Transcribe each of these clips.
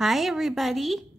Hi, everybody.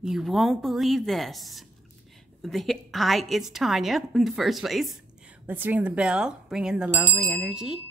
You won't believe this. The, hi, it's Tanya in the first place. Let's ring the bell, bring in the lovely energy.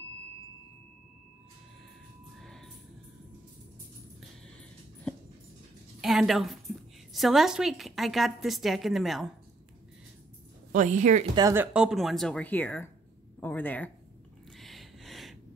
And uh, so last week I got this deck in the mail. Well, here, the other open one's over here, over there.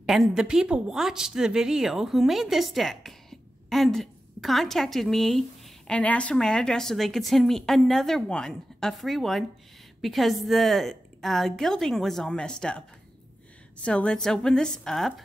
And the people watched the video who made this deck. And contacted me and asked for my address so they could send me another one, a free one, because the uh, gilding was all messed up. So let's open this up.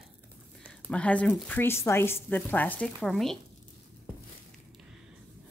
My husband pre-sliced the plastic for me.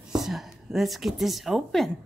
So let's get this open.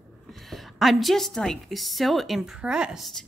I'm just like so impressed,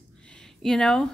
you know,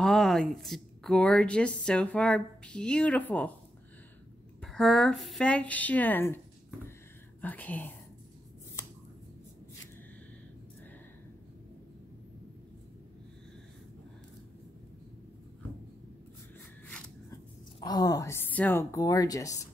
Oh, it's gorgeous so far. Beautiful. Perfection. Okay. Oh, so gorgeous.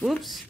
Whoops.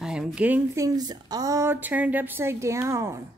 I am getting things all turned upside down.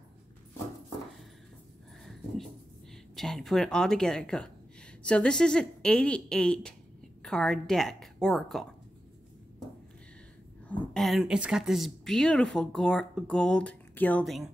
Trying to put it all together. Go. So this is an 88 card deck, Oracle. And it's got this beautiful gold gilding.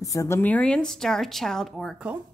It's a Lemurian Star Child Oracle.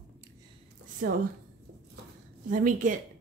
So let me get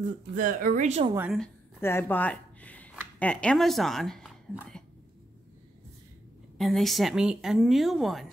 the original one that I bought at Amazon and they sent me a new one.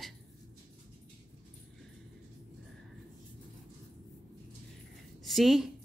See?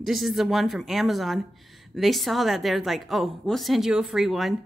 This is the one from Amazon. They saw that. They're like, oh, we'll send you a free one.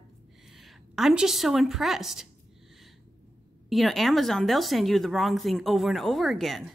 I'm just so impressed. You know, Amazon, they'll send you the wrong thing over and over again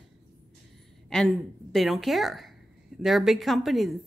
and they don't care. They're a big company.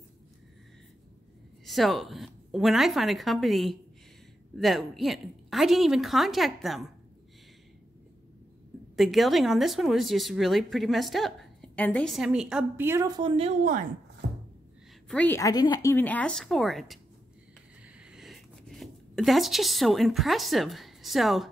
So when I find a company that, you know, I didn't even contact them. The gilding on this one was just really pretty messed up. And they sent me a beautiful new one. Free. I didn't even ask for it. That's just so impressive. So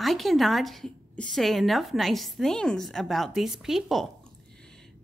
I cannot say enough nice things about these people.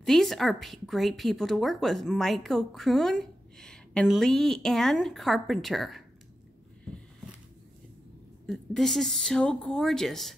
These are great people to work with. Michael Kroon and Lee Ann Carpenter. This is so gorgeous.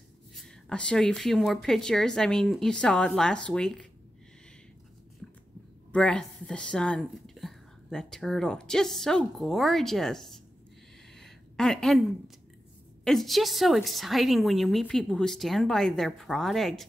I'll show you a few more pictures. I mean, you saw it last week. Breath, the sun, that turtle. Just so gorgeous. And, and it's just so exciting when you meet people who stand by their product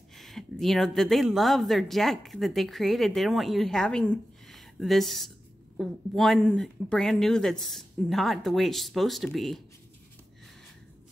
you know that they love their deck that they created. They don't want you having this one brand new that's not the way it's supposed to be.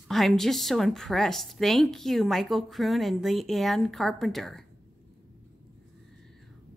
I'm just so impressed. Thank you michael kroon and leanne carpenter.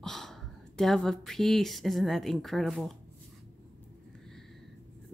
Oh, dove of peace. Isn't that incredible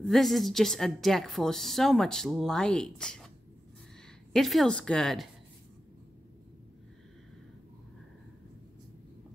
this is just a deck full of so much light. It feels good.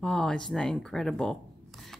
Oh, isn't that incredible?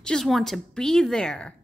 Just want to be there.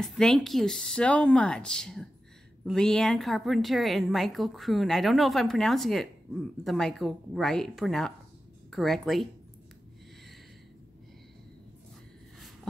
Thank you so much, Leanne Carpenter and Michael Kroon. I don't know if I'm pronouncing it the Michael right, pronounce correctly.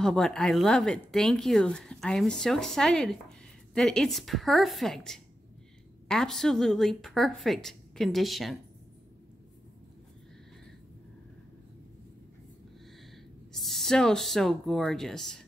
Oh, but I love it. Thank you. I am so excited that it's perfect. Absolutely perfect condition. So, so gorgeous.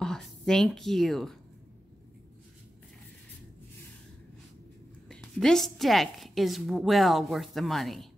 Oh, thank you. This deck is well worth the money.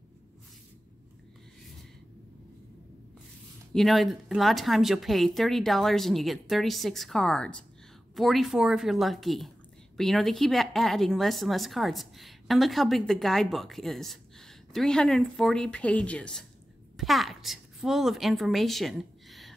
You know, a lot of times you'll pay $30 and you get 36 cards, 44 if you're lucky. But you know, they keep adding less and less cards. And look how big the guidebook is 340 pages, packed full of information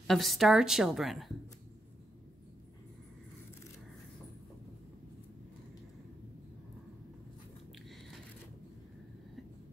of star children.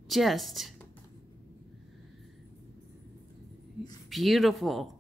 Just beautiful.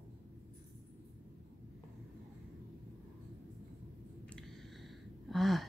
Ah,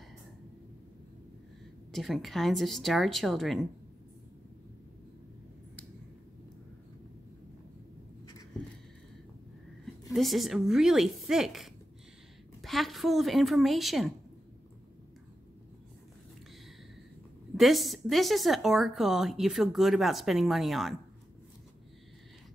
different kinds of star children. This is really thick, packed full of information. This this is an oracle you feel good about spending money on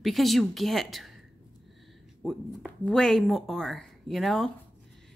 because you get way more, you know?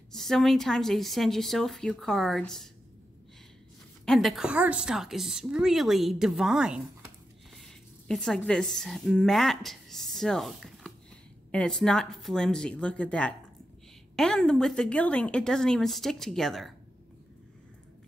So many times they send you so few cards. And the card stock is really divine. It's like this matte silk. And it's not flimsy. Look at that. And with the gilding, it doesn't even stick together.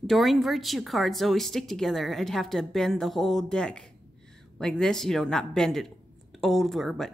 Doreen Virtue cards always stick together. I'd have to bend the whole deck like this. You know, not bend it over, but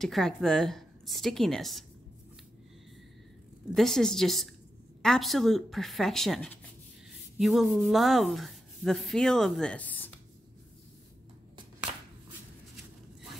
to crack the stickiness. This is just absolute perfection. You will love the feel of this.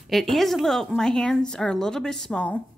It is a little, my hands are a little bit small.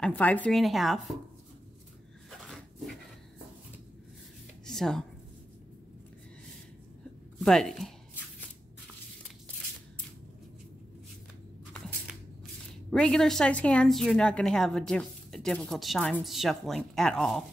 I'm five, three and a half. So, but Regular size hands, you're not going to have a difficult time shuffling at all.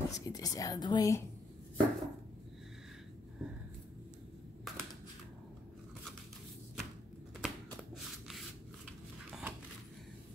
Let's get this out of the way.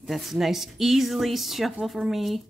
That's nice, easily shuffle for me.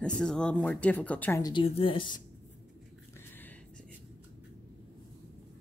This is a little more difficult trying to do this.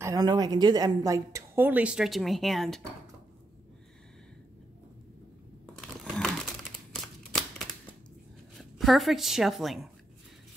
I don't know if I can do that. I'm like totally stretching my hand. Perfect shuffling.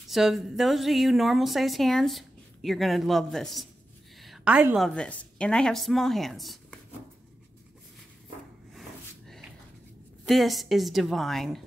So those of you normal size hands, you're going to love this. I love this. And I have small hands. This is divine.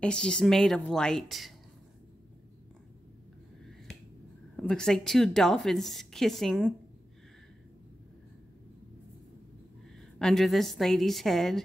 It's just made of light. Looks like two dolphins kissing under this lady's head.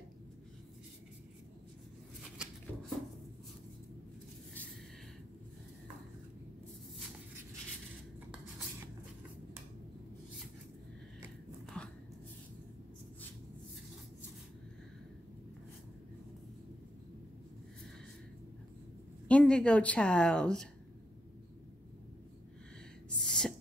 Indigo Child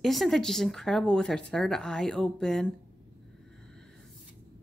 isn't that just incredible with her third eye open?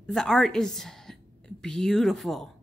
The art is beautiful.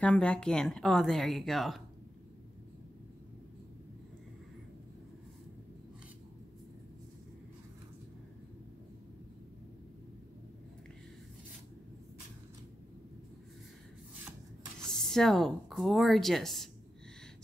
Come back in. Oh, there you go. So gorgeous.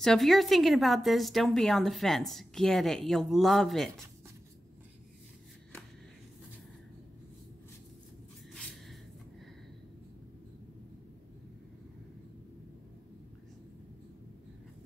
So if you're thinking about this, don't be on the fence. Get it. You'll love it.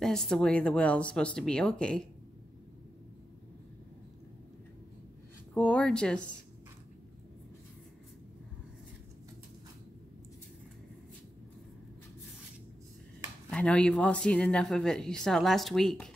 That's the way the well is supposed to be. Okay. Gorgeous. I know you've all seen enough of it. You saw it last week.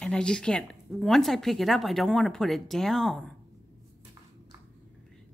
And I just can't, once I pick it up, I don't want to put it down.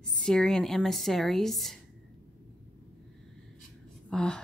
Sirian emissaries. Oh.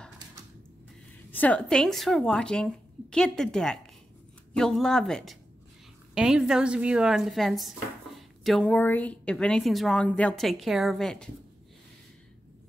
So thanks for watching. Get the deck. You'll love it. Any of those of you on the fence, don't worry. If anything's wrong, they'll take care of it.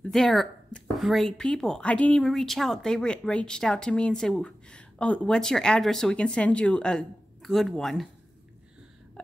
They're great people. I didn't even reach out. They re reached out to me and said, oh, what's your address so we can send you a good one.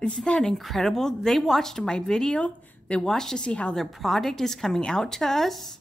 Isn't that incredible? They watched my video. They watched to see how their product is coming out to us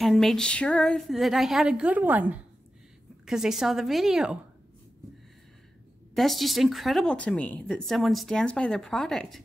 and made sure that I had a good one because they saw the video. That's just incredible to me that someone stands by their product,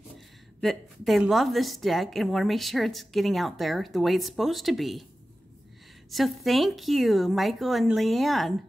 that they love this deck and want to make sure it's getting out there the way it's supposed to be. So thank you, Michael and Leanne.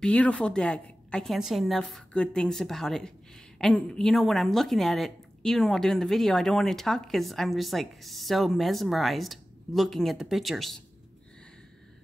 Beautiful deck. I can't say enough good things about it. And you know, when I'm looking at it, even while doing the video, I don't want to talk because I'm just like so mesmerized looking at the pictures.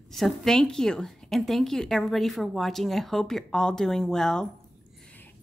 So thank you. And thank you everybody for watching. I hope you're all doing well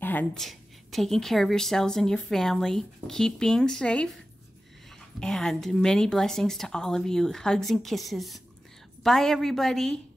and taking care of yourselves and your family. Keep being safe. And many blessings to all of you. Hugs and kisses. Bye, everybody.